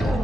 Oh.